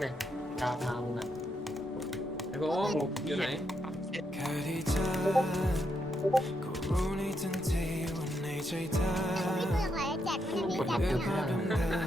เลยดาวเทาน่ะไอ้โบงอยู่ไหนแค่ได้เจอก็รู้ในทันทีว่าในใจเธอพี่เพื่อนไหนแจกไม่ได้พี่แจกเรื่ไม่องได้ราวเดิม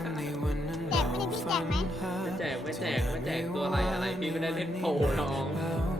ๆในวันนั้นแจกไม่ได้พี่แจกไหมไม่แจกไม่แจกไม่แจกตัวอะไรอะไรพี่ไม่ได้เล่นโปรน้อง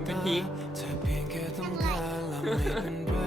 เป็นพีคเธอเพียงแค่ต้องการและไม่เป็นไร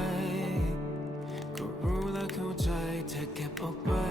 ก็รู้และเข้าใจเธอเก็บเอาไว้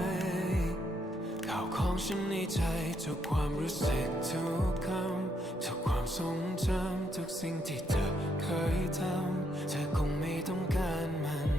ข่าวของฉันในใจทุกความรู้สึกทุกคำทุกความทรงจำทุกสิ่งที่เธอเคยทำเธอคงไม่ต้องการมัน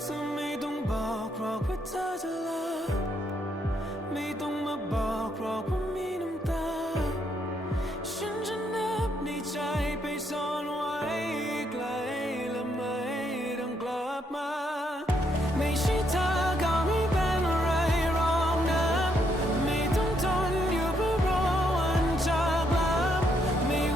เธอไม่ต้องบอกหรอกว่าเธอจะ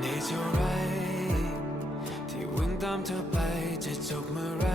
ในเท่าไร ที่วิ่งตามเธอไปจะจบเมื่อไร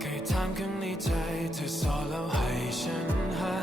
เคยถามข้างในใจเธอสอแล้วให้ฉันหา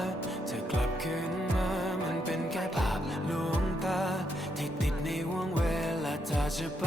เธอกลับคืนมามันเป็นแค่ภาพลวงตา ที่ติดในวงเวลาเธอจะไป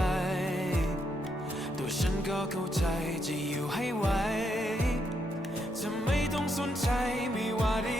ตัวฉันก็เข้าใจจะอยู่ให้ไหวจะไม่ต้องสนใจไม่ว่าดี